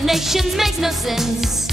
expectations makes no sense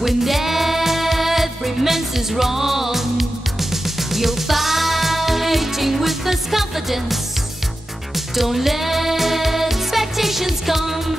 when every man's is wrong. You're fighting with this confidence. Don't let expectations come.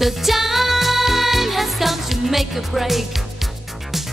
The time has come to make a break.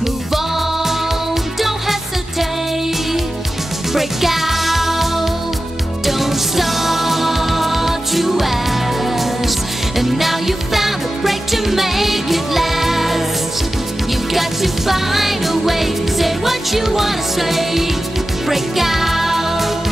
Move on, don't hesitate. Break out, to make it last. You've got to find a way, say what you wanna say. Break out.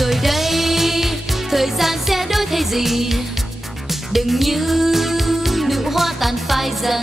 Rồi đây, thời gian sẽ đổi thay gì? Đừng như nụ hoa tàn phai dần.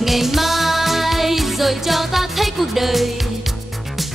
Ngày mai rồi cho ta thấy cuộc đời.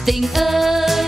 Tình ơi,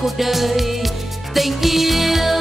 cuộc đời. Tình yêu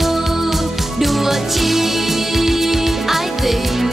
đùa chi ái tình.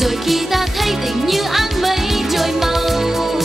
Rồi khi ta thấy tình như áng mây trôi mau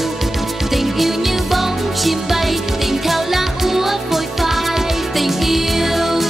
Tình yêu như bóng chim bay, Tình theo lá úa phôi phai, Tình yêu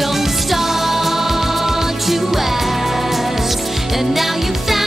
Don't start to ask And now you've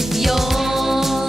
If you're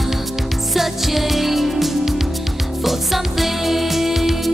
searching for something,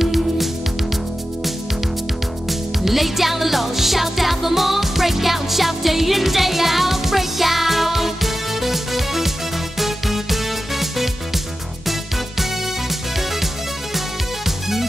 lay down the law, shout out for more, break out shout day in, day out, break out.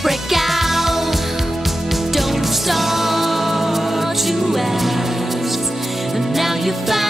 Break out. Don't start to ask. And now you find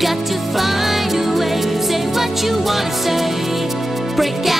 got to find a way. Say what you wanna say. Break out.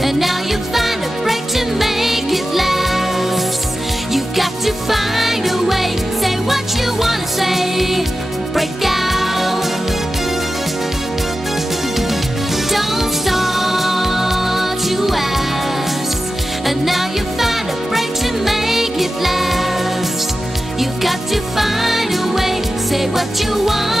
To find a way. Say what you want.